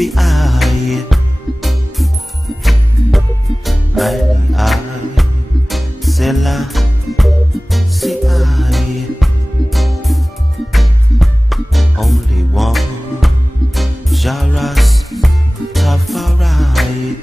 see I I I Sela See I Only one Jah Rastafari.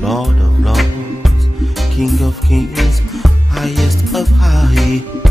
Lord of lords King of kings Highest of high.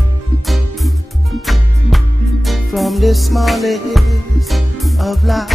The smallest of life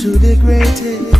to the greatest,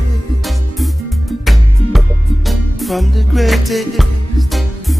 from the greatest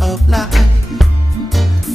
of life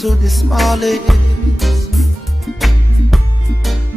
to the smallest.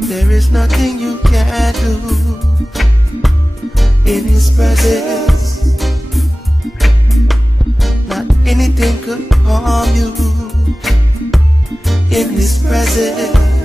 There is nothing you can do in His presence. Not anything could harm you in His presence.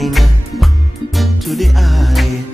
Blind to the eye.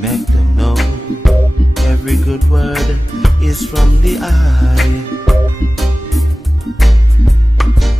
Make them know every good word is from the eye.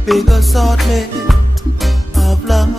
Big assortment of love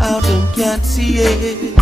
out and can't see it.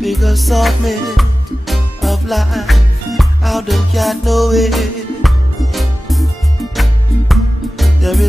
Big assortment of life out and can't know it.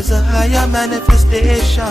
Is a higher manifestation.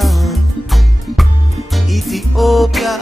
Ethiopia,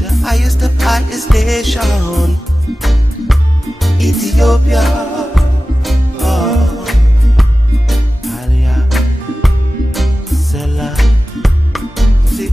the highest of highest nation. Ethiopia. Oh. Alia, Selah, see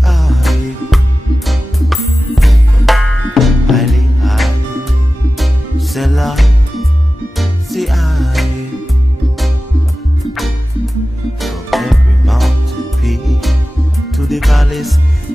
I.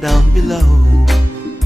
down below.